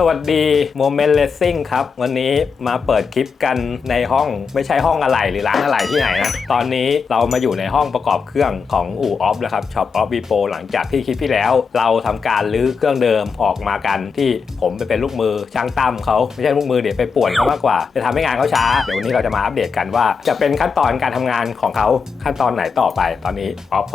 สวัสดีโมเมนต์เลสซิ่งครับ วันนี้มาเปิดคลิปกันในห้องไม่ใช่ห้องอะไหล่หรือร้านอะไหล่ที่ไหนนะ ตอนนี้เรามาอยู่ในห้องประกอบเครื่องของอู่ออฟแล้วครับช็อปออฟบีโปหลังจากที่คลิปที่แล้ว เราทำการรื้อเครื่องเดิมออกมากันที่ผมไปเป็นลูกมือช่างตั้มเขาไม่ใช่ลูกมือเดี๋ยวไปป่วนเขามากกว่าจะทำให้งานเขาช้าเดี๋ยววันนี้เราจะมาอัปเดตกันว่า จะเป็นขั้นตอนการทำงานของเขาขั้นตอนไหนต่อไป ตอนนี้ออฟพ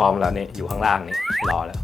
ร้อมแล้วนี่อยู่ข้างล่างนี่รอแล้ว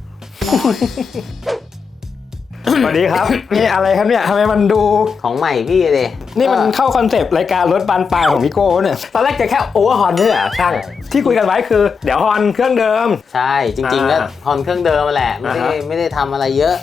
สวัสดีครับ นี่อะไรครับเนี่ยทำไมมันดู ของใหม่พี่เลยนี่มันก็เข้าคอนเซปต์รายการรถบานปลายของพี่โก้เนี่ยตอนแรกจะแค่โอเวอร์ฮอนเนี่ยเหรอช่างที่คุยกันไว้คือ เดี๋ยวฮอนเครื่องเดิม ใช่จริงๆก็อ่าฮอนเครื่องเดิมมาแหละ ไม่ได้อ่าฮะไม่ได้ทำอะไรเยอะ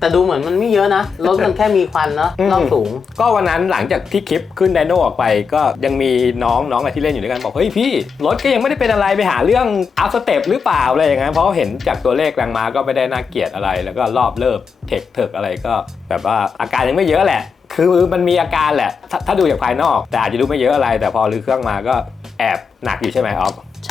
แต่ดูเหมือนมันไม่เยอะนะ รถมันแค่มีควันเนาะอืมรอบสูง ก็วันนั้นหลังจากที่คลิปขึ้นไดโนออกไป ก็ยังมีน้องน้องอะไรที่เล่นอยู่ด้วยกันบอกเฮ้ยพี่ รถก็ยังไม่ได้เป็นอะไรไปหาเรื่องอัพสเต็ปหรือเปล่าอะไรอย่างเงี้ยเพราะเห็นจากตัวเลขแรงม้าก็ไม่ได้น่าเกลียดอะไร แล้วก็รอบเลิฟเทคเถิกอะไรก็ แบบว่าอาการยังไม่เยอะแหละ คือมันมีอาการแหละถ้าถ้าดูจากภายนอก แต่อาจจะดูไม่เยอะอะไร แต่พอรื้อเครื่องมาก็แอบหนักอยู่ใช่ไหมออฟใ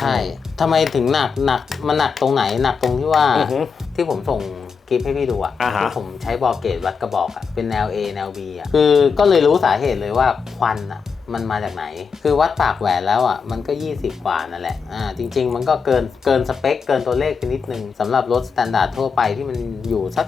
ช่ทำไมถึงหนักหนักมันหนักตรงไหนหนักตรงที่ว่าอือหือที่ผมส่ง คลิปให้พี่ดูอะอ่าฮะ ที่ผมใช้บอลเกตวัดกระบอกอะเป็นแนว A แนว B อะคือก็เลยรู้สาเหตุเลยว่าควันอะมันมาจากไหน คือวัดปากแหวนแล้วอะมันก็ 20 กว่านั่นแหละอ่าจริง ๆ มันก็เกินเกินสเปค เกินตัวเลขไปนิดนึงสำหรับรถสแตนดาร์ดทั่วไปที่มันอยู่สัก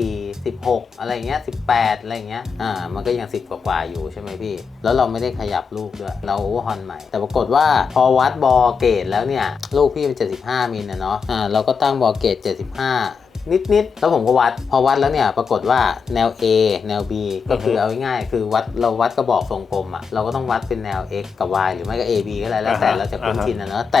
14 16 อะไรเงี้ย18 อะไรเงี้ยอ่ามันก็ยัง 10 กว่าๆอยู่ใช่ไหมพี่ แล้วเราไม่ได้ขยับลูกด้วย เราโอเวอร์ฮอนใหม่ แต่ปรากฏว่าพอวัดบอลเกตแล้วเนี่ย ลูกพี่เป็น 75มิลนะเนาะอ่าเราก็ตั้งบอลเกต75 นิดๆแล้วผมก็วัด พอวัดแล้วเนี่ยปรากฏว่าแนว A แนว B ก็คือเอาง่ายๆคือวัดเราวัดกระบอกทรงกลมอะเราก็ต้องวัดเป็นแนว X กับ Y หรือไม่ก็ A B ก็ได้แล้วแต่อ่าฮะเราจะคุ้นอ่าฮะชินนะเนาะแต่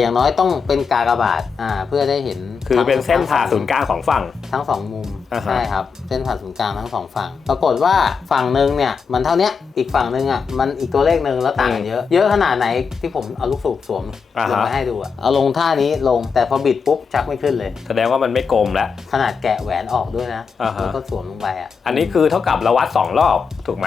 อย่างน้อยต้องเป็นกากบาทอ่าเพื่อได้เห็นคือเป็นเส้นผ่าทั้งศูนย์กลางของฝั่งทั้งสองมุมอ่าฮะใช่ครับเส้นผ่าศูนย์กลางทั้งสองฝั่ง ปรากฏว่าฝั่งหนึ่งเนี่ยมันเท่าเนี้ยอีกฝั่งหนึ่งอะมันอีกตัวเลขหนึ่งแล้วต่างกันเยอะ เยอะขนาดไหนที่ผมเอาลูกสูบสวมอ่าฮะลงไปให้ดูอะเอาลงท่านี้ลงแต่พอบิดปุ๊บชักไม่ขึ้นเลย แสดงว่ามันไม่กลมแล้วขนาดแกะแหวนออกด้วยนะ อ่าฮะ แล้วก็สวมลงไปอะอันนี้คือเท่ากับเราวัด2รอบถูกไหม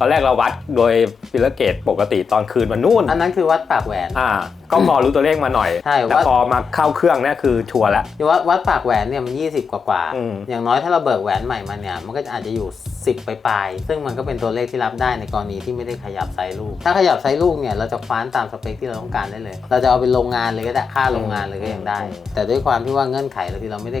ตอนแรกเราวัดโดยฟิลเกตปกติตอนคืนมันนู่นอันนั้นคือวัดปากแหวน อ่า ก็พอรู้ตัวเลขมาหน่อย ใช่แล้ววัด พอมาเข้าเครื่องเนี่ยคือชัวร์แล้ว ที่วัดวัดปากแหวนเนี่ยมัน 20 กว่ากว่าอืม อย่างน้อยถ้าเราเบิกแหวนใหม่มาเนี่ยมันก็อาจจะอยู่ 10 ไปปลายๆซึ่งมันก็เป็นตัวเลขที่รับได้ในกรณีที่ไม่ได้ขยับไซส์ลูก ถ้าขยับไซส์ลูกเนี่ยเราจะคว้านตามสเปคที่เราต้องการได้เลย เราจะเอาเป็นโรงงานเลยก็ได้ค่าโรงงานเลยก็ยังได้อืมแต่ด้วยความที่ว่าเงื่อนไขเราที่เราไม่ได้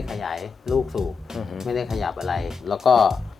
ขยายลูกสูบ อือฮึ ไม่ได้ขยับอะไร แล้วก็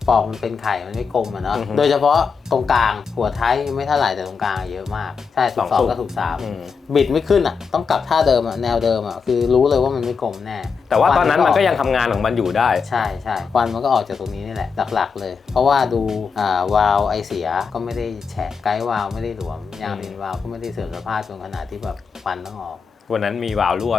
ปอกมันเป็นไข่มันไม่กลมอะเนาะ อือฮึโดยเฉพาะตรงกลางหัวท้ายไม่เท่าไหร่แต่ตรงกลางเยอะมาก ใช่ถูกสองก็ถูกสามอืมบิดไม่ขึ้นอะ ต้องกลับท่าเดิมอะแนวเดิมอะคือรู้เลยว่ามันไม่กลมแน่แต่ว่าตอนนั้นมันก็ควัยังทำงานของมันอยู่ได้ ใช่ใช่ควันมันก็ออกจากตรงนี้นี่แหละหลักๆเลย เพราะว่าดูอ่าวาล์วไอเสียก็ไม่ได้แฉะไกด์วาล์วไม่ได้หลวมยางอืม ดินวาล์วก็ไม่ได้เสื่อมสภาพจนขนาดที่แบบควันต้องออก วันนั้นมีวาล์วรั่ว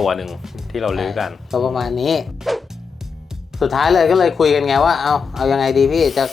ตัวหนึ่งที่เราลื้อกัน ก็ประมาณนี้ สุดท้ายเลยก็เลยคุยกันไงว่าเอาเอายังไงดีพี่จะ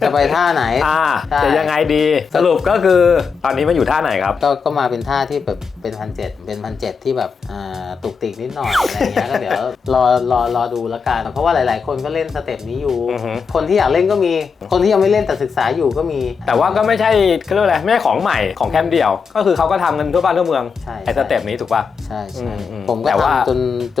จะไปท่าไหน อ่าใช่ จะยังไงดีสรุปก็คือตอนนี้มันอยู่ท่าไหนครับ ก็ก็มาเป็นท่าที่แบบเป็นพันเจ็ดเป็นพันเจ็ดที่แบบอ่าตุกติกนิดหน่อยอะไรเงี้ยก็เดี๋ยวรอรอรอดูแล้วกันเพราะว่าหลาย ๆ คนก็เล่นสเต็ปนี้อยู่ อือฮึคนที่อยากเล่นก็มี คนที่ยังไม่เล่นแต่ศึกษาอยู่ก็มี แต่ว่าก็ไม่ใช่เขาเรียกว่าอะไรไม่ใช่ของใหม่ของแคมป์เดียว ก็คือเขาก็ทำกันทั่วบ้านทั่วเมืองใช่ ไอ้สเต็ปนี้ถูกป่ะ ใช่อืใช่มอืมผมก็แต่ว่า ทำจนจ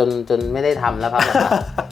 นจนไม่ได้ทำแล้วครับ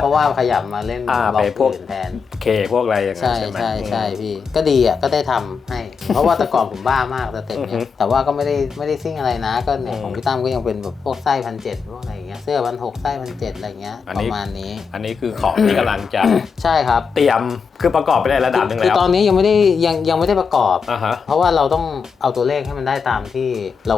เพราะว่าขยับมาเล่นอ่าบล็อไปกพวก อื่นแทน เคพวกอะไรอย่างนั้ใช่นใช่ไหม ใช่ใช่อืมพี่ก็ดีอะก็ได้ทำให้ เพราะว่าแต่ก่อนผมบ้ามากสเต็ปอือฮึเนี้ยแต่ว่าก็ไม่ได้ไม่ได้ซิ่งอะไรนะ ก็เนี่ยอืมของพี่ตั้มก็ยังเป็นแบบพวกไส้พันเจ็ดพวกอะไรอย่างเงี้ยเสื้อพันหกไส้พันเจ็ดอะไรอย่างเงี้ยอันปนี้ ระมาณนี้ อันนี้คือของที่กำลังจะใช่ครับเตรียมคือประกอบไปในระดับหนึ่งคือแล้วตอนนี้ยังไม่ได้ยังยังไม่ได้ประกอบ อ่าฮะ เพราะว่าเราต้องเอาตัวเลขให้มันได้ตามที่เรา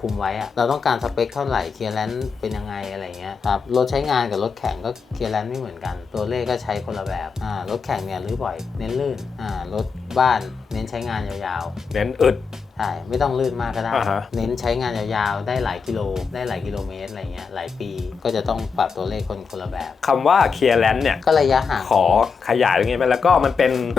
คุมไว้อะเราต้องการสเปคเท่าไหร่เคลียร์แลนซ์เป็นยังไงอะไรเงี้ยครับรถใช้งานกับรถแข่งก็เคลียร์แลนซ์ไม่เหมือนกันตัวเลขก็ใช้คนละแบบอ่ารถแข่งเนี่ยรื้อบ่อย เน้นลื่นอ่ารถบ้านเน้นใช้งานยาวเน้นอึด ช่ไม่ต้องลื่นมากก็ได้อ่าฮะเน้นใช้งานยาวๆ ได้หลายกิโล ได้หลายกิโลเมตรอะไรเงี้ยหลายปีก็จะต้องปรับตัวเลขคนคนละแบบคำว่าเคลียร์แลนด์เนี่ย ก็ระยะห่างขอขยายตรงนี้ไหมแล้วก็มันเป็น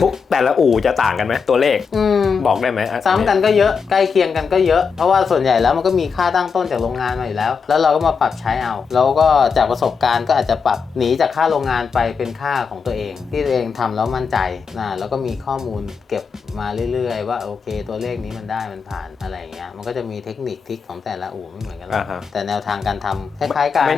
ทุกแต่ละอู่จะต่างกันไหมตัวเลขอืมบอกได้ไหมอัซ้ำกันก็เยอะใกล้เคียงกันก็เยอะ เพราะว่าส่วนใหญ่แล้วมันก็มีค่าตั้งต้นจากโรงงานมาอยู่แล้ว แล้วเราก็มาปรับใช้เอาแล้วก็จากประสบการณ์ก็อาจจะปรับหนีจากค่าโรงงานไปเป็นค่าของตัวเอง ที่ตัวเองทำแล้วมั่นใจนะแล้วก็มีข้อมูลเก็บมาเรื่อย ๆ ว่าโอเค ตัวเลขนี้มันได้มันผ่านอะไรอย่างเงี้ยมันก็จะมีเทคนิคทริคของแต่ละอู่ไม่เหมือนกันหรอกอ่าฮะ แต่แนวทางการทำคล้ายๆกัน ไม่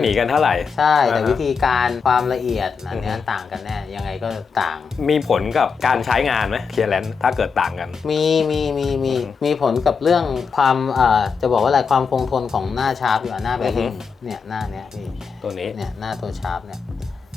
หนีกันเท่าไหร่ ใช่ แต่อ่าฮะ วิธีการความละเอียดอันเนี้ยอือฮึต่างกันแน่ยังไงก็ต่าง มีผลกับการใช้งานไหมเคลียร์แลนถ้าเกิดต่างกัน มีมีมีมีอืมมีผลกับเรื่องความเอ่อจะบอกว่าอะไรความคงทนของหน้าชาร์ปอยู่อะหน้าแบอือฮึ ริ่งเนี่ยหน้าเนี้ยพี่ตัวนี้ เนี่ยหน้าตัวชาร์ปเนี่ย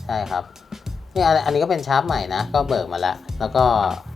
ใช่ครับนี่อันอันนี้ก็เป็นชาร์ปใหม่นะ ก็เบิกมาแล้ว แล้วก็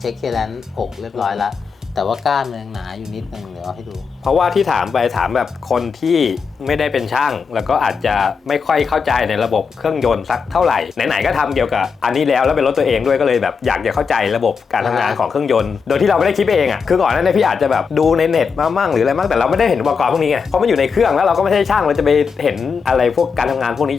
เช็คเคลียร์แลนซ์อกเรียบร้อยแล้ว แต่ว่าก้านมันยังหนาอยู่นิดนึงเดี๋ยวเอาให้ดู เพราะว่าที่ถามไปถามแบบคนที่ไม่ได้เป็นช่าง แล้วก็อาจจะไม่ค่อยเข้าใจในระบบเครื่องยนต์สักเท่าไหร่ไหนๆก็ทำเกี่ยวกับอันนี้แล้วแล้วเป็นรถตัวเองด้วยก็เลยแบบอยากจะเข้าใจระบบการทำงานอ่าของเครื่องยนต์ โดยที่เราไม่ได้คิดไปเองอะคือก่อนหนั้านเนยพี่อาจจะแบบดูในเน็ตมามั่งหรืออะไรมั่งแต่เราไม่ได้เห็นอุปกรณ์พวกนี้ไงเพราะมันอยู่ในเครื่องแล้วเราก็ไม่ใช่ช่างเราจะไปเห็นอะไรพวกการทำงานพวกนี้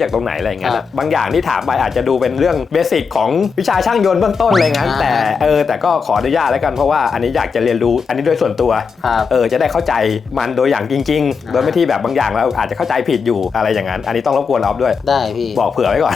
จากตรงไหนอะไรอย่างเงี้ยครับบางอย่างที่ถามไปอาจจะดูเป็นเรื่องเบสิกของวิชาช่างยนต์เบื้องต้นอะไรเงี้ยอ่าแต่เออแต่ก็ขออนุญาตแล้วกันเพราะว่าอันนี้อยากจะเรียนรู้อันนี้โดยส่วนตัวครับ เออจะได้เข้าใจมันโดยอย่างจริงอ่าๆโดยไม่ที่แบบบางอย่างเราอาจจะเข้าใจผิดอยู่อะไรอย่างนั้น อันนี้ต้องรบกวนออฟด้วย ได้พี่ บอกเผื่อไว้ก่อน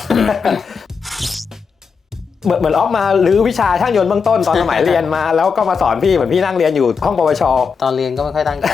เหมือนเหมือนออฟมาหรือวิชาช่างยนต์เบื้องต้นตอนสมัยเรียนมา แล้วก็มาสอนพี่เหมือนพี่นั่งเรียนอยู่ห้องปวช ตอนเรียนก็ไม่ค่อยตั้งใจ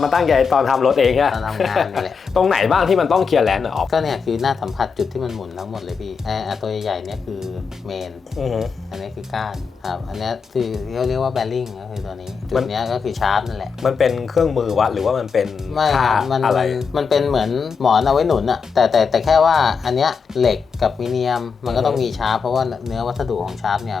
มาตั้งใจตอนทำรถเองใช่ไหมตอนทำงานนี่แหละ ตรงไหนบ้างที่มันต้องเคลียร์แลนด์อะออฟก็เนี่ยคือหน้าสัมผัสจุดที่มันหมุนทั้งหมดเลยพี่ไอ้อะตัวใหญ่ๆเนี่ยคือเมนอือฮึอันนี้คือก้านครับ อันเนี้ยคือเขาเรียกว่าแบริ่งก็คือตัวนี้ จุมัดนเนี้ยก็คือชาร์ปนั่นแหละ มันเป็นเครื่องมือวัดหรือว่ามันเป็นไม่ค่ามันอะไรมันมันเป็นเหมือนหมอนเอาไว้หนุนอะแต่แต่แต่แค่ว่าอันเนี้ยเหล็กกับมิเนียมมันก็ต้องมีชาร์ปเพราะว่าเนื้อวัสดุของชาร์ปเนี่ย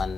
มัน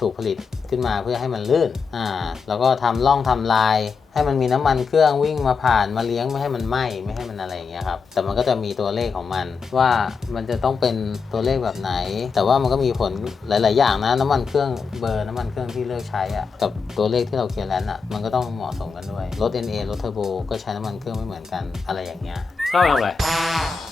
ถูกผลิตขึ้นมาเพื่อให้มันลื่นอ่าแล้วก็ทำร่องทำลายให้มันมีน้ำมันเครื่องวิ่งมาผ่านมาเลี้ยงไม่ให้มันไหม้ไม่ให้มันอะไรอย่างเงี้ยครับแต่มันก็จะมีตัวเลขของมัน ว่ามันจะต้องเป็นตัวเลขแบบไหน แต่ว่ามันก็มีผลหลาย ๆ อย่างนะน้ำมันเครื่องเบอร์น้ำมันเครื่องที่เลือกใช้อะกับตัวเลขที่เราเคลียร์แลนด์อะมันก็ต้องเหมาะสมกันด้วยรถ NA รถเทอร์โบก็ใช้น้ำมันเครื่องไม่เหมือนกันอะไรอย่างเงี้ยเข้ามาทำอะไร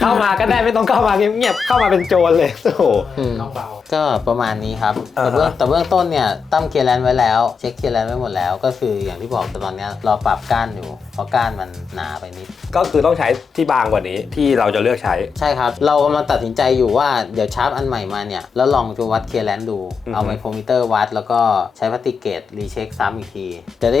เข้ามาก็ได้ไม่ต้องเข้ามาเงียบๆเข้ามาเป็นโจรเลยโอ้โหอืมต้องเบา ก็ประมาณนี้ครับอ่าแต่ฮะเบื้องแต่เบื้องต้นเนี่ยตั้มเคลียร์แลนด์ไว้แล้ว เช็คเคลียร์แลนด์ไว้หมดแล้ว ก็คืออย่างที่บอกแต่ตอนเนี้ยรอปรับก้านอยู่ เพราะก้านมันหนาไปนิด ก็คือต้องใช้ที่บางกว่านี้ที่เราจะเลือกใช้ ใช่ครับ เรากำลังตัดสินใจอยู่ว่าเดี๋ยวชาร์ปอันใหม่มาเนี่ยแล้วลองจะวัดเคลียร์แลนด์ดูอือฮึเอาไมโครมิเตอร์วัด แล้วก็ใช้พลาสติกเกตรีเช็คซ้ำอีกที จะได้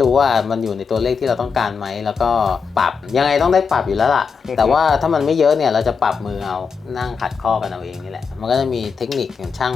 รู้ว่ามันอยู่ในตัวเลขที่เราต้องการไหมแล้วก็ปรับยังไงต้องได้ปรับอยู่แล้วล่ะ แต่ว่าถ้ามันไม่เยอะเนี่ยเราจะปรับมือเอานั่งขัดข้อกันเอาเองนี่แหละมันก็จะมีเทคนิคอย่างช่าง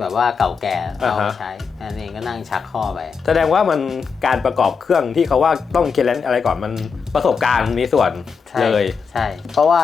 แบบว่าเก่าแก่เอามาใช้อันนี้ก็นั่งชักข้อไป แสดงว่ามันการประกอบเครื่องที่เขาว่าต้องเคลียร์แลนด์อะไรก่อนมันประสบการณ์มีส่วนใช่เลย ใช่ เพราะว่า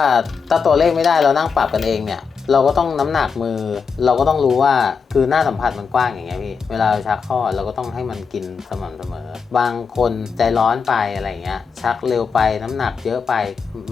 ถ้าตัวเลขไม่ได้เรานั่งปรับกันเองเนี่ย เราก็ต้องน้ำหนักมือ เราก็ต้องรู้ว่าคือหน้าสัมผัสมันกว้างอย่างเงี้ยพี่เวลาเราชักข้อเราก็ต้องให้มันกินสม่ำเสมอ บางคนใจร้อนไปอะไรเงี้ยชักเร็วไปน้ำหนักเยอะไป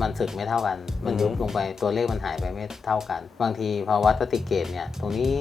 มันสึกไม่เท่ากัน มันยุบลงไปตัวเลขมันหายไปไม่เท่ากัน บางทีพอวัดปฏิเกตเนี่ยตรงนี้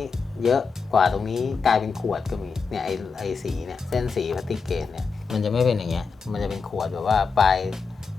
เยอะกว่าตรงนี้กลายเป็นขวดก็มีเนี่ยไอไอสีเนี่ยเส้นสีพลาสติกเกตเนี่ยมันจะไม่เป็นอย่างเงี้ยมันจะเป็นขวดแบบว่าปลาย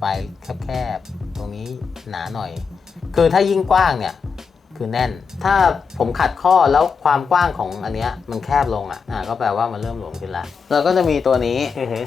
ปลายแคบๆตรงนี้หนาหน่อย คือถ้ายิ่งกว้างเนี่ย คือแน่น ถ้าผมขัดข้อแล้วความกว้างของอันเนี้ยมันแคบลงอะอ่าก็แปลว่ามันเริ่มหลวมขึ้นละแล้วก็จะมีตัวนี้อือฮึ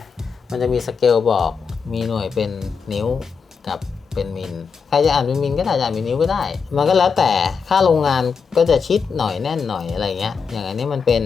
มันจะมีสเกลบอก มีหน่วยเป็นนิ้วกับ เป็นมิลใครจะอ่านเป็นมิลก็ได้จะอ่านเป็นนิ้วก็ได้ มันก็แล้วแต่ค่าโรงงานก็จะชิดหน่อยแน่นหน่อยอะไรเงี้ย อย่างอันนี้มันเป็น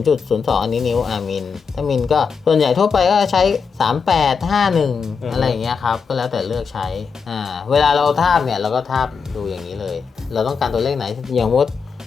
0.02 อันนี้นิ้วอ่ามิลถ้ามิลก็ส่วนใหญ่ทั่วไปก็ใช้ 38 51 อะไรอย่างเงี้ยครับ ก็แล้วแต่เลือกใช้ อ่า เวลาเราทาบเนี่ยเราก็ทาบดูอย่างนี้เลย เราต้องการตัวเลขไหน อย่างมด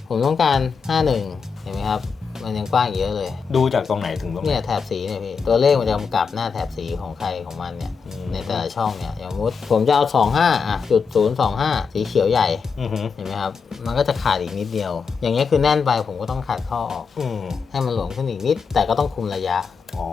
ผมต้องการ 51 เห็นไหมครับ มันยังกว้างอีกเยอะเลย ดูจากตรงไหนถึงตรงไหน เนี่ยแถบสีเนี่ยพี่ตัวเลขมันจะกำกับหน้าแถบสีของใครของมันเนี่ยอืม ในแต่ละช่องเนี่ยอย่างสมมุติผมจะเอา 25อะจุด025สีเขียวใหญ่อือฮึเห็นไหมครับมันก็จะขาดอีกนิดเดียว อย่างเงี้ยคือแน่นไปผมก็ต้องขัดข้อออก อืมให้มันหลวมขึ้นอีกนิด แต่ก็ต้องคุมระยะอ๋อ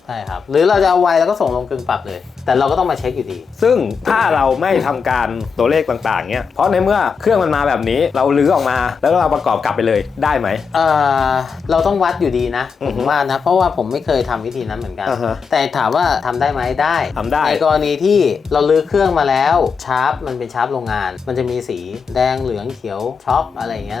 ใช่ครับ หรือเราจะเอาไวแล้วก็ส่งลงกึ่งปรับเลย แต่เราก็ต้องมาเช็คอยู่ดี ซึ่งถ้าเราไม่ทำการตัวเลขต่างๆเนี่ยเพราะในเมื่อเครื่องมันมาแบบนี้เราลื้อออกมาแล้วเราประกอบกลับไปเลยได้ไหม เอ่อเราต้องวัดอยู่ดีนะอืผอฮึมว่านะ เพราะว่าผมไม่เคยทำวิธีนั้นเหมือนกัน อ่าฮะแต่ถามว่าทำได้ไหมได้ทำได้ ในกรณีที่เราลื้อเครื่องมาแล้วชาร์ปมันเป็นชาร์ปโรงงาน มันจะมีสีแดงเหลืองเขียวช็อกอะไรอย่างเงี้ย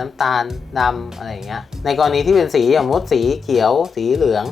น้ำตาลดำอะไรอย่างเงี้ยในกรณีที่เป็นสีอย่างมดสีเขียวสีเหลือง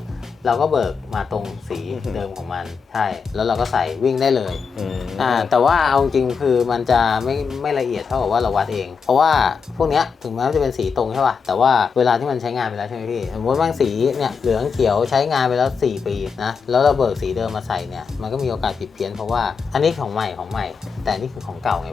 เราก็เบิกมาตรงสีเดิมของมันใช่ แล้วเราก็ใส่วิ่งได้เลยอืมอ่าแต่ว่าเอาจริงๆคือมันจะไม่ไม่ละเอียดเท่ากับว่าเราวัดเอง เพราะว่าพวกเนี้ยถึงแม้ว่าจะเป็นสีตรงใช่ป่ะแต่ว่าเวลาที่มันใช้งานไปแล้วใช่ไหมพี่สมมติว่าสีเนี่ยเหลืองเขียวใช้งานไปแล้ว 4 ปีนะแล้วเราเบิกสีเดิมมาใส่เนี่ยมันก็มีโอกาสผิดเพี้ยนเพราะว่าอันนี้ของใหม่ของใหม่ แต่อันนี่คือของเก่าไง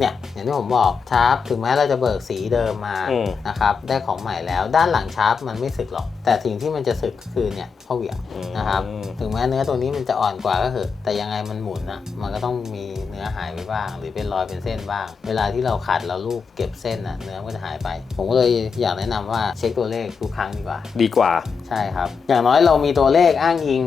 เนี่ยอย่างที่ผมบอกชาร์ปถึงแม้เราจะเบิกสีเดิมมาอืมนะครับได้ของใหม่แล้ว ด้านหลังชาร์ปมันไม่สึกหรอก แต่สิ่งที่มันจะสึกก็คือเนี่ยข้อเหวี่ยงนะครับอืมถึงแม้เนื้อตัวนี้มันจะอ่อนกว่าก็เถอะแต่ยังไงมันหมุนอะมันก็ต้องมีเนื้อหายไปบ้าง หรือเป็นรอยเป็นเส้นบ้าง เวลาที่เราขัดเราลูบเก็บเส้นอะเนื้อมันก็จะหายไป ผมก็เลยอยากแนะนำว่าเช็คตัวเลขทุกครั้งดีกว่า ดีกว่าใช่ครับ อย่างน้อยเรามีตัวเลขอ้างอิง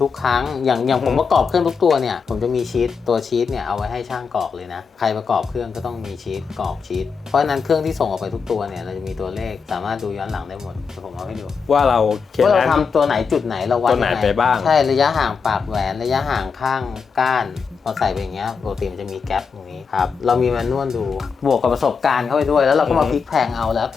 ทุกครั้ง อย่างอย่างผมอืมประกอบเครื่องทุกตัวเนี่ยผมจะมีชีตตัวชีตเนี่ยเอาไว้ให้ช่างกรอกเลยนะใครประกอบเครื่องก็ต้องมีชีตกรอกชีตเพราะฉะนั้นเครื่องที่ส่งออกไปทุกตัวเนี่ยเราจะมีตัวเลขสามารถดูย้อนหลังได้หมดเดี๋ยวผมเอาให้ดูว่าเราเขียนว่าเรานั้นทำตัวไหนจุดไหนเราวัดตัวไหนยังงไปบ้าง ใช่ระยะห่างปากแหวนระยะห่างข้างก้านพอใส่ไปอย่างเงี้ยปกติมันจะมีแกลบตรงนี้ครับเรามีแมนนวลดูบวกกับประสบการณ์เข้าไปด้วย แล้วเราก็มาอืมพลิกแพลงเอาแล้วแ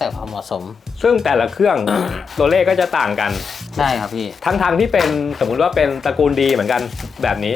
ต่ความเหมาะสมซึ่งแต่ละเครื่อง ตัวเลขก็จะต่างกัน ใช่ครับพี่ ทั้งทางๆที่เป็นสมมุติว่าเป็นตระกูลดีเหมือนกันแบบนี้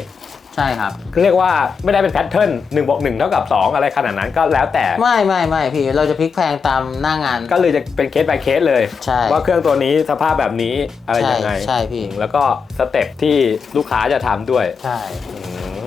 ใช่ครับ คือเรียกว่าไม่ได้เป็นแพทเทิร์นหนึ่งบวกหนึ่งเท่ากับสองอะไรขนาดนั้นก็แล้วแต่ ไม่ไม่ไม่พี่เราจะพลิกแพลงตามหน้างาน ก็เลยจะเป็นเคส by เคสเลย ใช่ ว่าเครื่องตัวนี้สภาพแบบนี้อะไรใช่ยังไงใช่พี่ แล้วก็สเต็ปที่ลูกค้าจะทำด้วยใช่ อื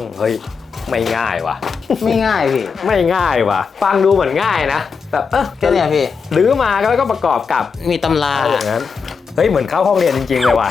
มเฮ้ยไม่ง่ายว่ะ ไม่ง่ายพี่ไม่ง่ายว่ะ ฟังดูเหมือนง่ายนะแบบเออก็เนี่ยพี่ หรือมาแล้วก็ประกอบกับมีตำรา อะไรอย่างนั้น เฮ้ยเหมือนเข้าห้องเรียนจริงๆเลยว่ะ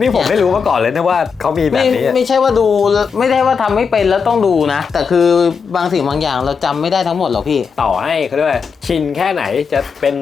นี่ผมไม่รู้มาก่อนเลยนะว่าเขามีแบไม่บนี้ไม่ใช่ว่าดูแล้วไม่ได้ว่าทำไม่เป็นแล้วต้องดูนะ แต่คือบางสิ่งบางอย่างเราจำไม่ได้ทั้งหมดหรอกพี่ ต่อให้เขาเรียกว่าชินแค่ไหนจะเป็น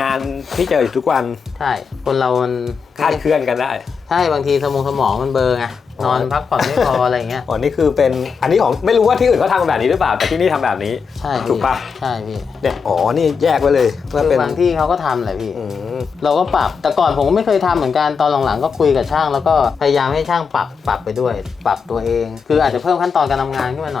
งานที่เจออยู่ทุกวันใช่ คนเรามันคลาดเคลื่อนกันได้ ใช่บางทีสมองสมองมันเบลอร์ไง นอนพักผ่อนไม่พออะไรอย่างเงี้ยอ๋อนี่คือเป็นอันนี้ของไม่รู้ว่าที่อื่นเขาทำแบบนี้หรือเปล่าแต่ที่นี่ทำแบบนี้ ใช่พี่ถูกปะ ใช่พี่เนี่ยอ๋อนี่แยกไว้เลยว่าคืเป็นอบางที่เขาก็ทำแหละพี่ อืมเราก็ปรับ แต่ก่อนผมก็ไม่เคยทำเหมือนกัน ตอนหลังๆก็คุยกับช่าง แล้วก็พยายามให้ช่างปรับ ปรับไปด้วย ปรับตัวเอง คืออาจจะเพิ่มขั้นตอนการทำงานขึ้นมาห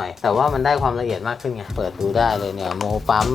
น่อย แต่ว่ามันได้ความละเอียดมากขึ้นไง เปิดดูได้เลยเนี่ย โมปั๊ม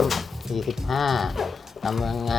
45 ทำยังไง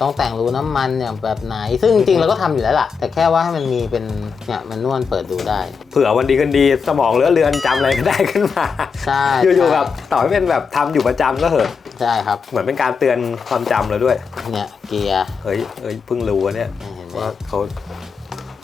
ต้องแต่งรูน้ำมันอย่างแบบไหน ซึ่งจริงๆเราก็ทำอยู่แล้วล่ะ แต่แค่ว่าให้มันมีเป็นเนี่ยมันนวลเปิดดูได้ เผื่อวันดีคืนดีสมองเหลือเลือนจำอะไรก็ได้ขึ้นมาใช่อยู่ๆแบบต่อให้เป็นแบบทำอยู่ประจำก็เหอะใช่ครับ เหมือนเป็นการเตือนความจำเราด้วย เนี่ยเกียร์เฮ้ยเฮ้ยเพิ่งรู้อะเนี่ยเห็นไหมว่าเขา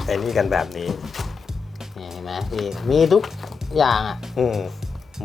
ไอ้นี่กันแบบนี้เนี่ยเห็นไหมพี่มีทุกอย่างอะอืม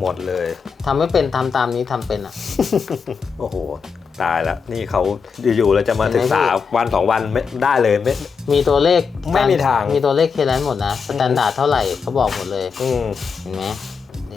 หมดเลยทำไม่เป็นทำตามนี้ทำเป็นอะ โอ้โห ตายแล้วนี่เขาอยู่ๆเราจะมาเห็นไหมศึกษาพี่วันสองวันไม่ได้เลยไม่ มีตัวเลขไม่มีทาง มีตัวเลขเคแลนหมดนะสแตนดาร์ดเท่าไหร่เขาบอกหมดเลยอืมเห็นไหมละ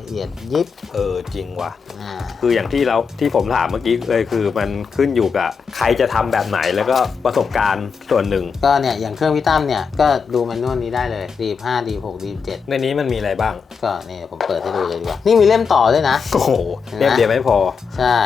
เอียดยิบเออจริงว่ะ อ่าคืออย่างที่เราที่ผมถามเมื่อกี้เลยคือมันขึ้นอยู่กับใครจะทำแบบไหนแล้วก็ประสบการณ์ส่วนหนึ่ง ก็เนี่ยอย่างเครื่องพี่ตั้มเนี่ยก็ดูแมนนวลนี้ได้เลยดีห้าดีหกดีเจ็ดในนี้มันมีอะไรบ้าง ก็นี่ผมเปิดให้ดูเลยดีกว่า นี่มีเล่มต่อด้วยนะ โอ้โหเห็นไหมเล่มเดียวไม่พอ ใช่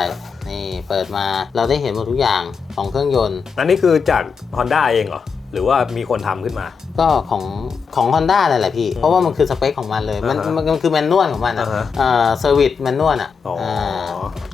นี่เปิดมาเราได้เห็นหมดทุกอย่างของเครื่องยนต์ อันนี้คือจาก Honda เองเหรอ หรือว่ามีคนทำขึ้นมา ก็ของของ Honda นั่นแหละพี่ เพราะว่ามันคือสเปคของมันเลย มันอ่าฮะมันมันคือแมนนวลของมันอะอ่าฮะเอ่อเซอร์วิสแมนนวลอะอ๋ออ่า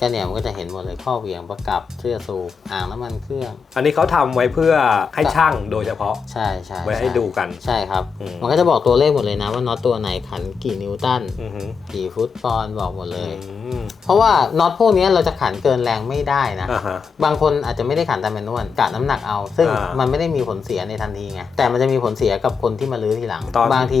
ก็เนี่ยมันก็จะเห็นหมดเลยข้อเหวี่ยงประกับเสื้อสูบอ่างน้ำมันเครื่อง อันนี้เขาทำไว้เพื่อให้ช่างโดยเฉพาะ ใช่ใช่ไว้ให้ช่ดูกัน ใช่ครับ อืม มันก็จะบอกตัวเลขหมดเลยนะว่าน็อตตัวไหนขันกี่นิวตันอือหือกี่ฟุตปอนด์บอกหมดเลย อืมเพราะว่าน็อตพวกนี้เราจะขันเกินแรงไม่ได้นะ อ่าฮะ บางคนอาจจะไม่ได้ขันตามแมนนวลกะน้ำหนักเอา ซึ่งอ่ามั มันไม่ได้มีผลเสียในทันทีไงแต่มันจะมีผลเสียกับคนที่มาลื้อทีหลัง ตอน บางที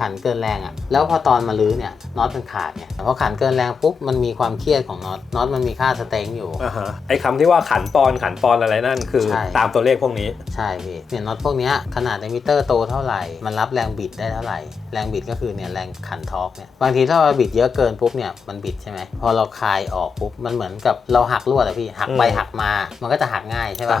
ขันเกินแรงอะ่ะแล้วพอตอนมาลื้อเนี่ยน็อตมันขาดเนี่ยพอขันเกินแรงปุ๊บมันมีความเครียดของน็อตน็อตมันมีค่าสเต็งอยู่ อ่าฮะไอ้คำที่ว่าขันปอนขันปอนอะไรนั่นคือใช่ ตามตัวเลขพวกนี้ ใช่พี่เนี่ยน็อตพวกเนี้ยขนาดในมิเตอร์โตเท่าไหร่ มันรับแรงบิดได้เท่าไหร่ แรงบิดก็คือเนี่ยแรงขันทอร์กเนี่ยบางทีถ้าเราบิดเยอะเกินปุ๊บเนี่ยมันบิดใช่ไหมพอเราคลายออกปุ๊บมันเหมือนกับเราหักลวดอะพี่หักไปอืมหักมา มันก็จะหักง่ายใช่อ่าป่ะ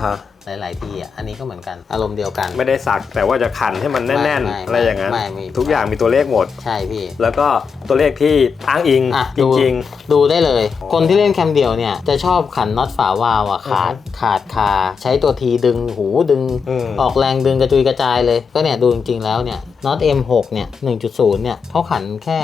ฮะ หลาย ๆ ที่อะอันนี้ก็เหมือนกันอารมณ์เดียวกัน ไม่ได้สักแต่ว่าจะขันให้มันแน่นไม่ๆไม่อะไรอย่างนั้น ไม่ไม่ ทุกอย่างมีตัวเลขหมด ใช่พี่ แล้วก็ตัวเลขที่อ้างอิงอะจดู ริง ดูได้เลย คนที่เล่นแคมเดียวเนี่ย จะชอบขันน็อตฝาวาล์วอะขาดอือฮึขาดคา ใช้ตัวทีดึงหูดึง อืม ออกแรงดึงกระจุยกระจายเลย ก็เนี่ย ดูจริง ๆ แล้วเนี่ยน็อต M6 เนี่ย 1.0 เนี่ยเขาขันแค่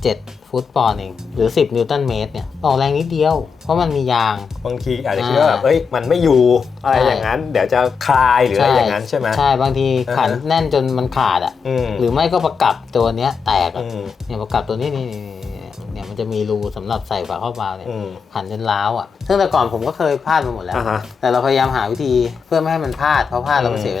7 ฟุตปอนด์เอง หรือ 10 นิวตันเมตรเนี่ยออกแรงนิดเดียว เพราะมันมียาง บางทีอาจจะคิดว่าแบบเอ้ยมันไม่อยู่อะไรใช่อย่างนั้น เดี๋ยวจะคลายหรืออะไรอย่างนั้นใช่ไหมใช่บางทีขันอ่าฮะแน่นจนมันขาดอะอืมหรือไม่ก็ประกับตัวเนี้ยแตกอะอืมเนี่ยประกับตัวนี้นี่นี่นี่นี่เนี่ยมันจะมีรูสำหรับใส่ฝาครอบวาล์วเนี่ยอืมขันจนร้าวอะซึ่งแต่ก่อนผมก็เคยพลาดมาหมดแล้วอ่าฮะแต่เราพยายามหาวิธีเพื่อไม่ให้มันพลาดเพราะพลาดเราก็อืมเสียเว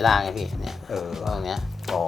ลาไงพี่เนี่ยเออตรงเนี้ย อ๋อ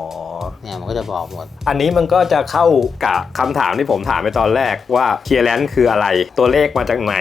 เนี่ยมันก็จะบอกหมด อันนี้มันก็จะเข้ากับคำถามที่ผมถามไปตอนแรกว่าเคลียร์แลนคืออะไร ตัวเลขมาจากไหน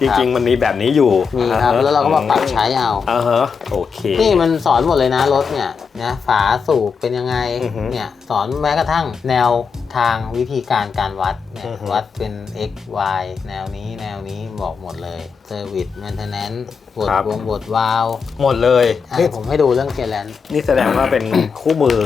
จริง ๆ มันมีแบบนี้อยู่มีครับอ่ฮะแล้วเราก็มาปรับใช้เอา อ่าฮะโอเค นี่มันสอนหมดเลยนะรถเนี่ยนะฝาสูบเป็นยังไงอือฮึเนี่ยสอนแม้กระทั่งแนวทางวิธีการการวัดเนี่ยอือฮึ วัดเป็น x y แนวนี้แนวนี้บอกหมดเลยเซอร์วิสแมนเทนแนนซ์บทวงบทวาล์วหมดเลย อะนี่ผมให้ดูเรื่องเคลน นี่แสดงว่าเป็นคู่มือ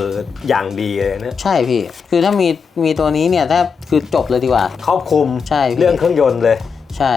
อย่างดีเลยนะใช่พี่ คือถ้ามีมีตัวนี้เนี่ยถ้าคือจบเลยดีกว่า ครอบคลุมใช่พี่ เรื่องเครื่องยนต์เลย ใช่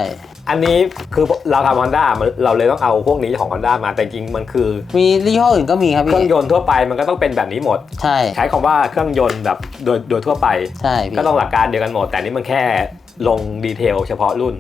อันนี้คือเราทำฮอนด้าเราเลยต้องเอาพวกนี้ของ Honda มาแต่จริงๆมันคือ มียี่ห้ออื่นก็มีครับเครื่อพี่งยนต์ทั่วไปมันก็ต้องเป็นแบบนี้หมด ใช่ ใช้คำว่าเครื่องยนต์แบบโดยโดยทั่วไป ใช่พี่ ก็ต้องหลักการเดียวกันหมด แต่นี่มันแค่ลงดีเทลเฉพาะรุ่น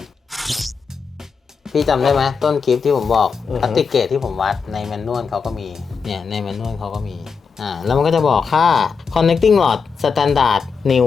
พี่จำได้ไหมต้นคลิปที่ผมบอกอือฮึ พลาสติกเกตที่ผมวัดในแมนนวลเขาก็มีเนี่ยในแมนนวลเขาก็มี อ่าแล้วมันก็จะบอกค่า connecting rod standard new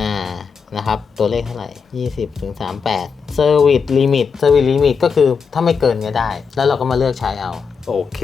อ่านะครับ ตัวเลขเท่าไหร่ 20ถึง38 service limit service limit ก็คือถ้าไม่เกินก็ได้ แล้วเราก็มาเลือกใช้เอา โอเค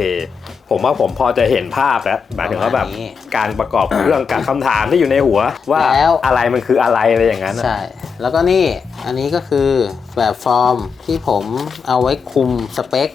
ผมว่าผมพอจะเห็นภาพแล้วหมายถึงว่าแบบประมาณนี้การประกอบเครื่องกับคำถามที่อยู่ในหัว ว่าแล้วอะไรมันคืออะไรอะไรอย่างนั้นน่ะใช่ แล้วก็นี่อันนี้ก็คือแบบฟอร์มที่ผมเอาไว้คุมสเปค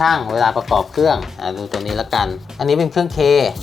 ช่างเวลาประกอบเครื่องอะดูตัวนี้ละกัน อันนี้เป็นเครื่อง K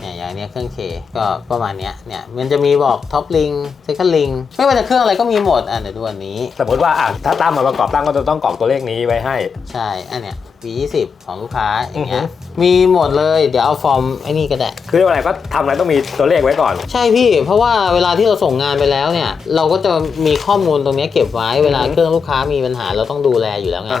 เนี่ยอย่างเนี้ยเครื่อง K ก็ประมาณเนี้ยเนี่ยมันจะมีบอกท็อปลิงเซคันลิงไม่ว่าจะเครื่องอะไรก็มีหมดอะเดี๋ยวดูอันนี้ สมมติว่าอะถ้าตั้มมาประกอบตั้มก็จะต้องกรอกตัวเลขนี้ไว้ให้ ใช่อันเนี้ย V20 ของลูกค้าอย่างเงี้อืยอฮึมีหมดเลย เดี๋ยวเอาฟอร์มไอ้นี่ก็ได้ คืออะไรก็ทำอะไรต้องมีตัวเลขไว้ก่อน ใช่พี่ เพราะว่าเวลาที่เราส่งงานไปแล้วเนี่ย เราก็จะมีข้อมูลตรงเนี้ยเก็บไว้ เวลาอือฮึเครื่องลูกค้ามีปัญหาเราต้องดูแลอยู่แล้วไง อ่า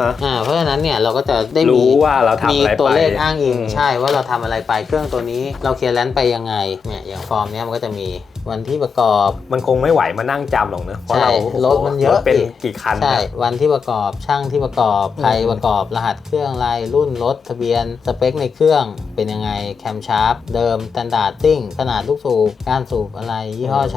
ฮะอ่าเพราะฉะนั้นเนี่ยเราก็จะได้มีรู้ว่าเราทำมีอะไรไปตัวเลขอ้างอิงอืมใช่ว่าเราทำอะไรไป เครื่องตัวนี้เราเคลียร์แลนซ์ไปยังไง เนี่ยอย่างฟอร์มเนี้ยมันก็จะมี วันที่ประกอบมันคงไม่ไหวมานั่งจำหรอกเนอะเพราะใช่เรารถมันเยอะรถเป็นอีกกี่คันใช่ นะวันที่ประกอบช่างที่ประกอบใครอืมประกอบรหัสเครื่องอะไรรุ่นรถทะเบียน สเปคในเครื่องเป็นยังไงแคมชาร์ปเดิมสแตนดาร์ดติ้งขนาดลูกสูบการสูบอะไร ยี่ห้อช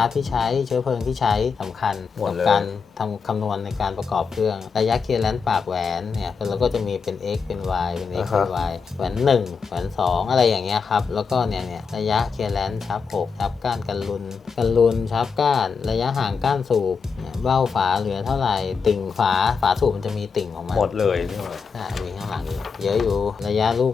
าร์ปที่ใช้เชื้อเพลิงที่ใช้สำคัญหมดกับเลย การทำคำนวณในการประกอบเครื่อง ระยะเคลียร์แลนซ์ปากแหวนเนี่ยเราก็จะมีเป็น x เป็น y เป็น x เป็น y แหวนหนึ่งแหวนสองอะไรอย่างเงี้ยครับแล้วก็เนี่ยเนี่ยระยะเคลียร์แลนซ์ชับหกชับก้านกันลุนกันลุนชับก้านระยะห่างก้านสูบเนี่ยเบ้าฝาเหลือเท่าไหร่ติ่งฝาฝาสูบมันจะมีติ่งของมันหมดเลยใช่ไหมอ่ามีข้างหลังอีกเยอะอยู่ระยะลูก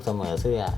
เสมอเสื้ออือฮึอ่า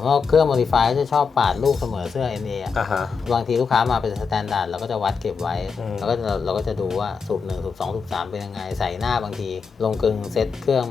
เพราะเครื่อง modify จะชอบปาดลูกเสมอเสื้อ NA อะอะฮะ บางทีลูกค้ามาเป็นสแตนดาร์ดเราก็จะวัดเก็บไว้ อืมเราก็จะเราก็จะดูว่าสูบหนึ่งสูบสองสูบสามเป็นยังไง ใส่หน้าบางที ลงกึงเซ็ตเครื่อง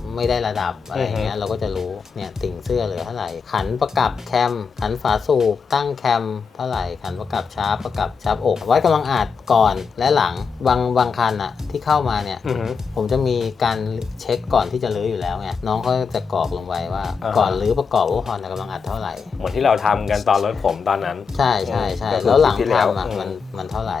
ไม่ได้ระดับอะไรอย่างเงี้ยเราก็จะรู้เนี่ยติ่งเสื้อเหลือเท่าไหร่ ขันประกับแคม ขันฝาสูบตั้งแคมเท่าไหร่ ขันประกับชาร์ปประกับชาร์ปอกไว้กำลังอาดก่อนและหลังบางบางคันอะที่เข้ามาเนี่ย อือฮึ ผมจะมีการเช็คก่อนที่จะรื้ออยู่แล้วไงน้องเขาจะกรอกลงไปว่า อ่าฮะ ก่อนรื้อประกอบว่าพรกำลังอัดเท่าไหร่ เหมือนที่เราทำกันตอนรถผมตอนนั้น ใช่ใช่ใช่ก็คือแล้วหลังที่แล้วทำอะอืมมันมันเท่าไหร่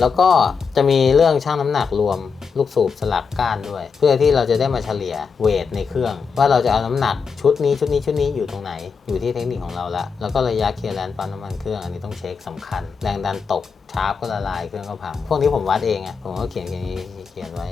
แล้วก็จะมีเรื่องช่างน้ำหนักรวมลูกสูบสลับก้านด้วย เพื่อที่เราจะได้มาเฉลี่ยเวทในเครื่อง ว่าเราจะเอาน้ำหนักชุดนี้ชุดนี้ชุดนี้อยู่ตรงไหน อยู่ที่เทคนิคของเราละแล้วก็ระยะเคลียร์แลนซ์ปั๊มน้ำมันเครื่องอันนี้ต้องเช็คสำคัญ แรงดันตก ชาร์ปก็ละลายเครื่องก็พังพวกนี้ผมวัดเองอะผมก็เขียนเขียนเขียนไว้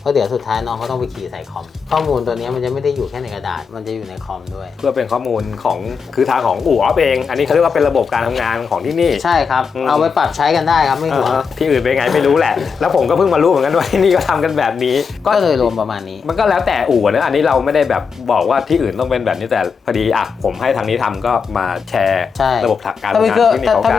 เพราะเดี๋ยวสุดท้ายน้องเขาต้องไปขี่ใส่คอม ข้อมูลตัวนี้มันจะไม่ได้อยู่แค่ในกระดาษ มันจะอยู่ในคอมด้วย เพื่อเป็นข้อมูลของคือทางของอู่ออฟเอง อันนี้เขาเรียกว่าเป็นระบบการทำงานของที่นี่ ใช่ครับอืมเอาไปปรับใช้กันได้ครับไม่ห่วงอ่าฮะที่อื่นเป็นไงไม่รู้แหละ แล้วผมก็เพิ่งมารู้เหมือนกันว่าที่นี่ก็ทำกันแบบนี้ก็ก็เลยรวมประมาณนี้ มันก็แล้วแต่อู่นะอันนี้เราไม่ได้แบบบอกว่าที่อื่นต้องเป็นแบบนี้แต่พอดีอะผมให้ทางนี้ทำก็มาแชร์ใช่ระบบการถ้าทำพี่งานเครื่องที่นี่ถ้าเขาถ้ากัน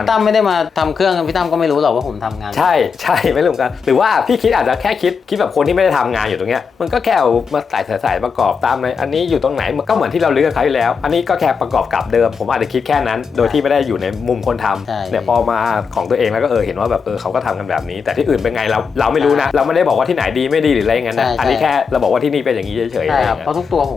พี่ตั้มไม่ได้มาทำเครื่องพี่ตั้มก็ไม่รู้หรอกว่าผมทำงาน ใช่ใช่ไม่รู้เหมือนกันหรือว่าพี่คิดอาจจะแค่คิดคิดแบบคนที่ไม่ได้ทำงานอยู่ตรงเนี้ยมันก็แค่เอามาใส่ใส่ใส่ประกอบตามในอันนี้อยู่ตรงไหนมันก็เหมือนที่เราเลือกเขาอยู่แล้ว อันนี้ก็แค่ประกอบกับเดิม ผมอาจจะคิดแค่นั้น โดยที่ไม่ได้อยู่ในมุมคนทำใช่เนี่ยพอมาของตัวเองแล้วก็เออเห็นว่าแบบเออเขาก็ทำกันแบบนี้ แต่ที่อื่นเป็นไงเราเราไม่รู้นะ เราไม่ได้บอกว่าที่ไหนดีไม่ดีหรืออะไรอย่างนั้นนะใช่อันนี้ใช่แค่เราบอกว่าที่นี่เป็นอย่างนี้เฉยๆใช่อะไรอครับย่างเพเงี้ยราะทุกตัวผม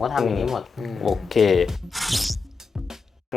ก็ทำอย่างนี้หมดอืม โอเค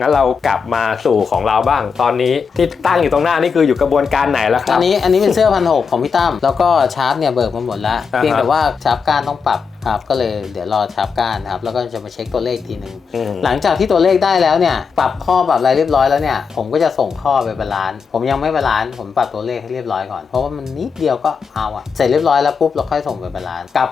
งั้นเรากลับมาสู่ของเราบ้าง ตอนนี้ที่ตั้งอยู่ตรงหน้านี่คืออยู่กระบวนการไหนแล้วคอัรับนนี้อันนี้เป็นเสื้อพันหกของพี่ตั้มแล้วก็ชาร์ปเนี่ยเบิกมาหมดแล้ว อ่าฮะ เพียงแต่ว่าชาร์ปก้านต้องปรับ ครับก็เลยเดี๋ยวรอชาร์ปก้านนะครับแล้วก็จะมาเช็คตัวเลขทีหนึ่งอืม หลังจากที่ตัวเลขได้แล้วเนี่ยปรับข้อปรับอะไรเรียบร้อยแล้วเนี่ยผมก็จะส่งข้อไปบาลานซ์ผมยังไม่บาลานซ์ผมปรับตัวเลขให้เรียบร้อยก่อนเพราะว่ามันนิดเดียวก็เอาอะเสร็จเรียบร้อยแล้วปุ๊บเราค่อยส่งไปบาลานซ์กลับ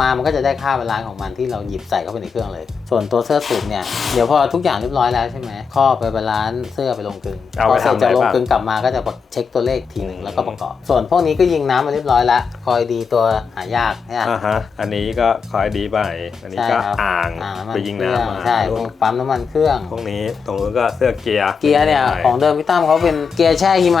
มามันก็จะได้ค่าบาลานซ์ของมันที่เราหยิบใส่เข้าไปในเครื่องเลย ส่วนตัวเสื้อสูทเนี่ยเดี๋ยวพอทุกอย่างเรียบร้อยแล้วใช่ไหมข้อไปบาลานซ์เสื้อไปลงกลึงเอาพไปอเสร็จทำอะไรจากลงบ้าง กลึง กลับมาก็จะเช็คตัวเลขทีหนึ่งอืมแล้วก็ประกอบ ส่วนพวกนี้ก็ยิงน้ำมาเรียบร้อยแล้ว คอยดีตัวหายากเนี่ยอ่าฮะอันนี้ก็คอยดีไป อันนี้ก็ใช่ครับอ่างอ่าน้ำมันไปยิงเครื่องน้ำมาใช่พวกปั๊มน้ำมันเครื่อง พวกนี้ตรงนู้นก็เสื้อเกียร์เกียร์เนี่ยของเดิมพี่ตั้มเขาเป็นเกียร์แช่หิม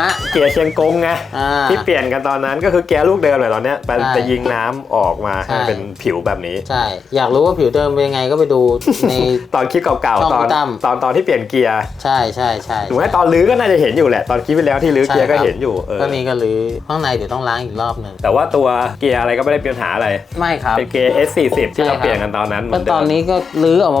ะ เกียร์เชียงกงไงอ่า ที่เปลี่ยนกันตอนนั้นก็คือเกียร์ลูกเดิมเลยตอนเนี้ยไปใช่ไปยิงน้ำออกมาใช่ ให้เป็นผิวแบบนี้ ใช่ อยากรู้ว่าผิวเดิมเป็นยังไงก็ไปดูใน ตอนคลิปเก่าช่องๆตอนพี่ตั้ม ตอนตอนที่เปลี่ยนเกียร์ใช่ใช่ใช่ถูกไหมตอนลื้อก็น่าจะเห็นอยู่แหละตอนคลิปไปแล้วที่ลื้อใช่เกียร์ก็ครับเห็นอยู่เออก็นี่ก็รื้อข้างในเดี๋ยวต้องล้างอีกรอบหนึ่งแต่ว่าตัวเกียร์อะไรก็ไม่ได้มีปัญหาอะไร ไม่ครับ เป็นเกียร์ S40 ที่เราใช่ครับเปลี่ยนกันตอนนั้นเหมืก็อนเดิตอนม นี้ก็รื้อออกม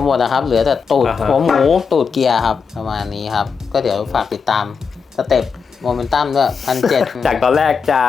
าหมดนะครับ เหลือแต่ตูดอ่าฮะ หัวหมูตูดเกียร์ครับ ประมาณนี้ครับ ก็เดี๋ยวฝากติดตามสเต็ป โมเมนตัมด้วยพันเจ็ดจากตอนแรกจะ